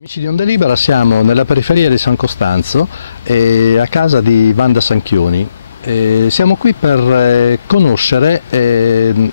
Amici di Onda Libera, siamo nella periferia di San Costanzo, eh, a casa di Vanda Sanchioni. Eh, siamo qui per eh, conoscere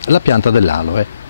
la pianta dell'aloe.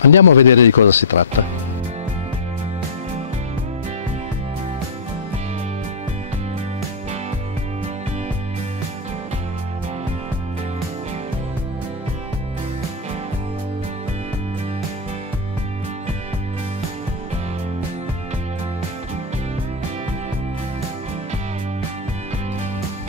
Andiamo a vedere di cosa si tratta.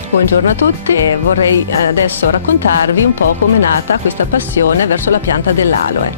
Buongiorno a tutti, vorrei eh, adesso raccontarvi un po' come è nata questa passione verso la pianta dell'aloe.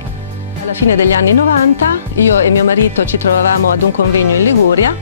Alla fine degli anni 90 io e mio marito ci trovavamo ad un convegno in Liguria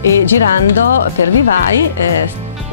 e girando per vivai eh,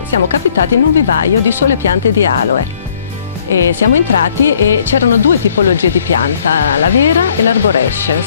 siamo capitati in un vivaio di sole piante di aloe. E siamo entrati e c'erano due tipologie di pianta, la vera e l'arborescens.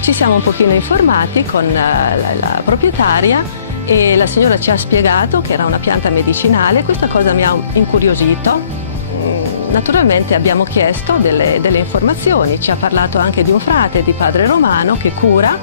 Ci siamo un pochino informati con eh, la, la proprietaria e la signora ci ha spiegato che era una pianta medicinale, questa cosa mi ha incuriosito. Mm, naturalmente abbiamo chiesto delle, delle informazioni, ci ha parlato anche di un frate di padre romano che cura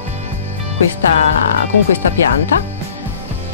questa, con questa pianta.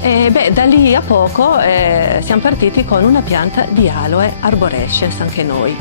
E beh, da lì a poco eh, siamo partiti con una pianta di aloe arborescens anche noi.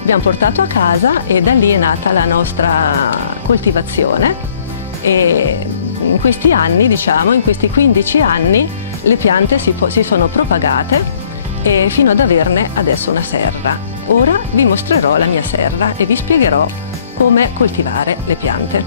Abbiamo portato a casa e da lì è nata la nostra coltivazione. E in questi anni, diciamo, in questi 15 anni, le piante si, si sono propagate e fino ad averne adesso una serra. Ora vi mostrerò la mia serra e vi spiegherò come coltivare le piante.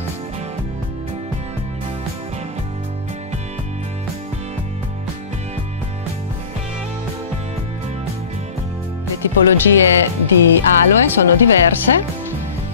Le tipologie di aloe sono diverse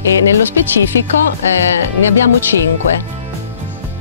e nello specifico eh, ne abbiamo cinque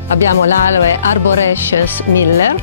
abbiamo l'aloe arborescens miller,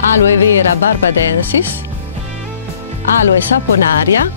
aloe vera barbadensis, aloe saponaria,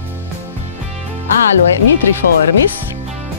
aloe mitriformis,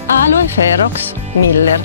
aloe ferox miller.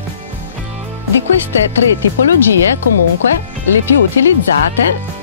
Di queste tre tipologie comunque le più utilizzate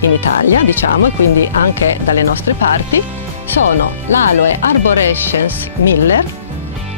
in Italia, diciamo, e quindi anche dalle nostre parti, sono l'aloe arborescens miller,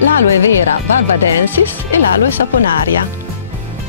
l'aloe vera barbadensis e l'aloe saponaria.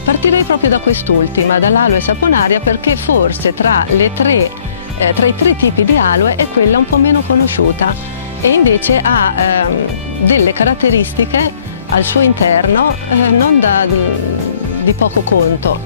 Partirei proprio da quest'ultima, dall'aloe saponaria, perché forse tra, tre, eh, tra, i tre tipi di aloe è quella un po' meno conosciuta e invece ha ehm, delle caratteristiche al suo interno eh, non da, di poco conto.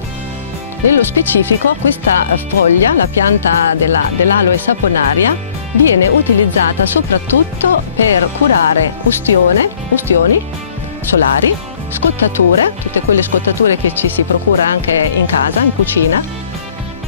Nello specifico questa foglia, la pianta della, dell'aloe saponaria, viene utilizzata soprattutto per curare ustione, ustioni solari scottature, tutte quelle scottature che ci si procura anche in casa, in cucina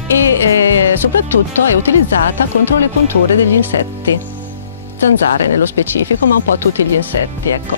e eh, soprattutto è utilizzata contro le punture degli insetti, zanzare nello specifico, ma un po' tutti gli insetti. Ecco.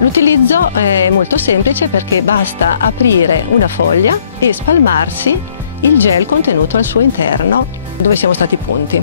L'utilizzo è molto semplice perché basta aprire una foglia e spalmarsi il gel contenuto al suo interno dove siamo stati punti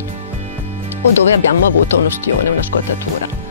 o dove abbiamo avuto un ostione, una scottatura.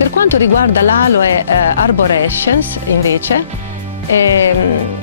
Per quanto riguarda l'aloe eh, arborescens, invece, ehm,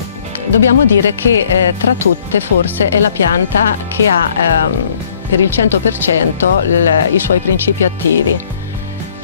dobbiamo dire che eh, tra tutte forse è la pianta che ha ehm, per il 100% il, i suoi principi attivi.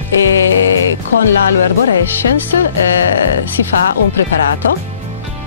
E con l'aloe arborescens eh, si fa un preparato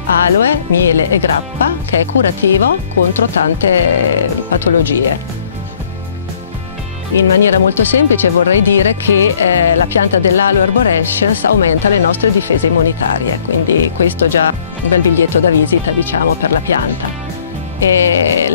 aloe, miele e grappa che è curativo contro tante patologie. In maniera molto semplice vorrei dire che eh, la pianta dell'aloe arborescens aumenta le nostre difese immunitarie, quindi questo già un bel biglietto da visita diciamo, per la pianta.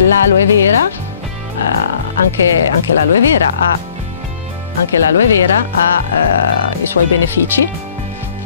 l'aloe vera, eh, anche, anche l'aloe vera ha, vera ha eh, i suoi benefici,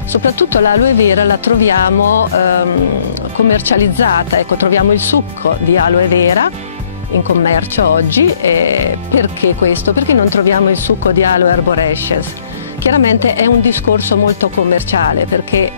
soprattutto l'aloe vera la troviamo ehm, commercializzata, ecco, troviamo il succo di aloe vera in commercio oggi. E perché questo? Perché non troviamo il succo di aloe arborescens? Chiaramente è un discorso molto commerciale perché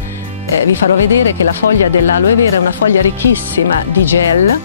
eh, vi farò vedere che la foglia dell'aloe vera è una foglia ricchissima di gel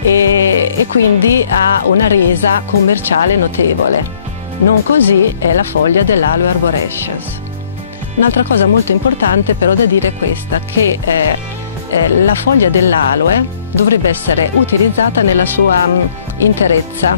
e, e quindi ha una resa commerciale notevole. Non così è la foglia dell'aloe arborescens. Un'altra cosa molto importante però da dire è questa, che eh, eh, la foglia dell'aloe dovrebbe essere utilizzata nella sua mm, interezza,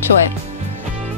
cioè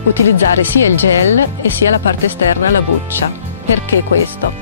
utilizzare sia il gel e sia la parte esterna, la buccia. Perché questo?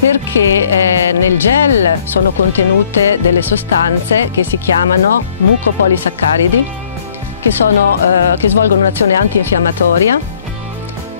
Perché eh, nel gel sono contenute delle sostanze che si chiamano mucopolisaccaridi, che, sono, eh, che svolgono un'azione antinfiammatoria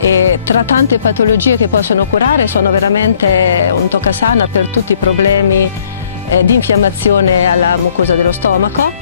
e tra tante patologie che possono curare sono veramente un toccasana per tutti i problemi eh, di infiammazione alla mucosa dello stomaco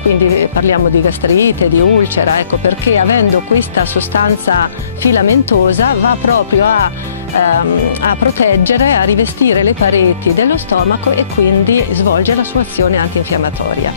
quindi parliamo di gastrite, di ulcera, ecco perché avendo questa sostanza filamentosa va proprio a, ehm, a proteggere, a rivestire le pareti dello stomaco e quindi svolge la sua azione antinfiammatoria.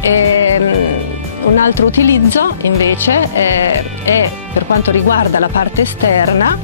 E, ehm, un altro utilizzo invece eh, è per quanto riguarda la parte esterna,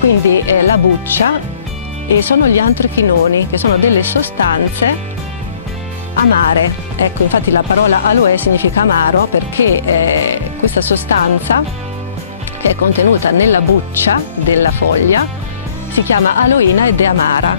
quindi eh, la buccia e sono gli antrachinoni che sono delle sostanze amare. Ecco, infatti la parola aloe significa amaro perché eh, questa sostanza che è contenuta nella buccia della foglia si chiama aloina ed è amara.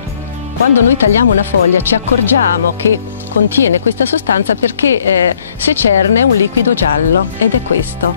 Quando noi tagliamo una foglia ci accorgiamo che contiene questa sostanza perché eh, se cerne un liquido giallo ed è questo.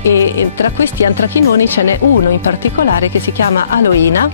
E tra questi antrachinoni ce n'è uno in particolare che si chiama aloina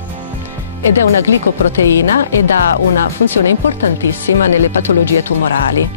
ed è una glicoproteina ed ha una funzione importantissima nelle patologie tumorali.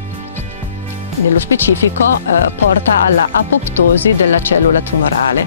Nello specifico eh, porta alla apoptosi della cellula tumorale.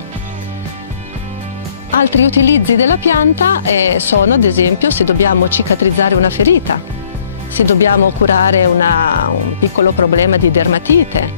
Altri utilizzi della pianta eh, sono ad esempio se dobbiamo cicatrizzare una ferita, se dobbiamo curare una, un piccolo problema di dermatite,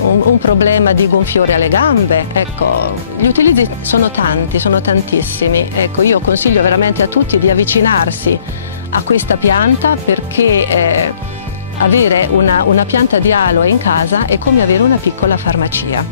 un, un, problema di gonfiore alle gambe. Ecco, gli utilizzi sono tanti, sono tantissimi. Ecco, io consiglio veramente a tutti di avvicinarsi a questa pianta perché eh, avere una, una pianta di aloe in casa è come avere una piccola farmacia.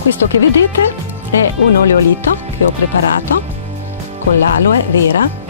Questo che vedete è un oleolito che ho preparato con l'aloe vera.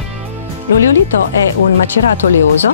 L'oleolito è un macerato oleoso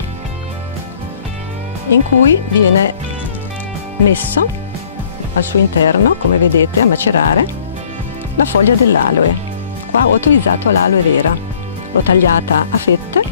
in cui viene messo al suo interno, come vedete, a macerare la foglia dell'aloe. Qua ho utilizzato l'aloe vera, l'ho tagliata a fette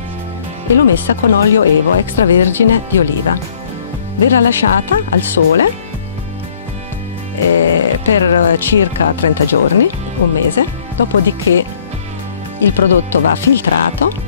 e l'ho messa con olio evo extravergine di oliva. Verrà lasciata al sole eh, per circa 30 giorni, un mese, dopodiché il prodotto va filtrato.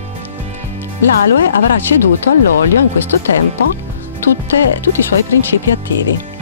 L'aloe avrà ceduto all'olio in questo tempo tutte, tutti i suoi principi attivi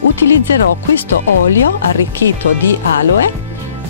utilizzerò questo olio arricchito di aloe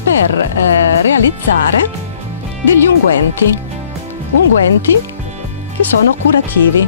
per eh, realizzare degli unguenti, unguenti che sono curativi.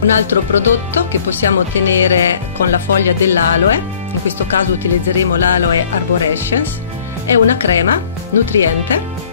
Un altro prodotto che possiamo ottenere con la foglia dell'aloe, in questo caso utilizzeremo l'aloe arborescens, è una crema nutriente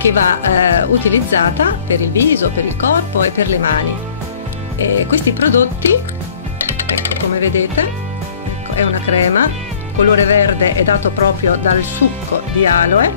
che va eh, utilizzata per il viso, per il corpo e per le mani. E questi prodotti come vedete ecco, è una crema colore verde è dato proprio dal succo di aloe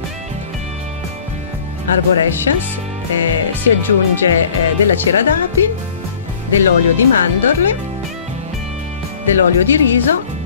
arborescens eh, si aggiunge eh, della cera d'api dell'olio di mandorle dell'olio di riso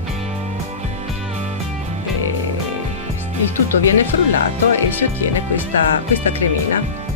il tutto viene frullato e si ottiene questa, questa cremina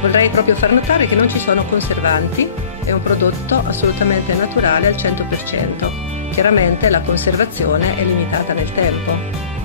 vorrei proprio far notare che non ci sono conservanti è un prodotto assolutamente naturale al 100%. Chiaramente la conservazione è limitata nel tempo,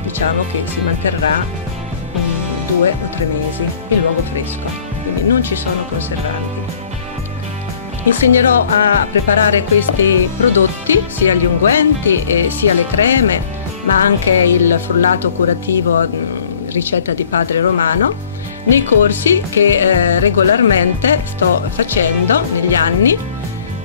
diciamo che si manterrà due o tre mesi in luogo fresco, quindi non ci sono conservanti. Insegnerò a preparare questi prodotti, sia gli unguenti sia le creme, ma anche il frullato curativo ricetta di padre romano nei corsi che eh, regolarmente sto facendo negli anni.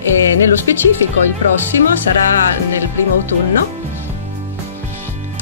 E nello specifico il prossimo sarà nel primo autunno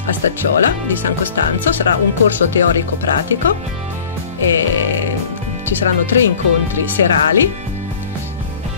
a Stacciola di San Costanzo, sarà un corso teorico-pratico ci saranno tre incontri serali.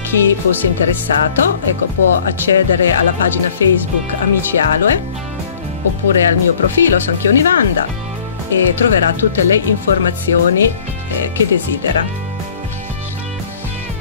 Chi fosse interessato ecco, può accedere alla pagina Facebook Amici Aloe oppure al mio profilo Sanchioni Vanda e troverà tutte le informazioni eh, che desidera.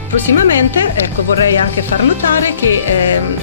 Prossimamente ecco, vorrei anche far notare che ehm,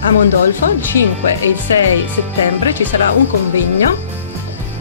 a Mondolfo il 5 e il 6 settembre ci sarà un convegno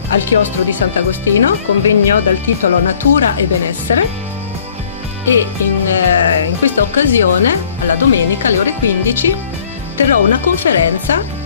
al chiostro di Sant'Agostino, convegno dal titolo Natura e benessere e in, eh, in questa occasione, alla domenica alle ore 15, terrò una conferenza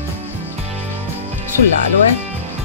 sull'aloe,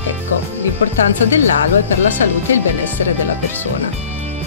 ecco, l'importanza dell'aloe per la salute e il benessere della persona.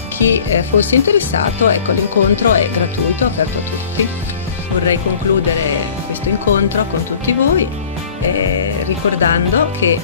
Chi eh, fosse interessato, ecco, l'incontro è gratuito, aperto a tutti. Vorrei concludere questo incontro con tutti voi eh, ricordando che eh,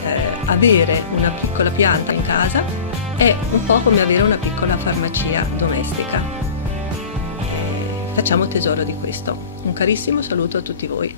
avere una piccola pianta in casa è un po' come avere una piccola farmacia domestica. Facciamo tesoro di questo. Un carissimo saluto a tutti voi.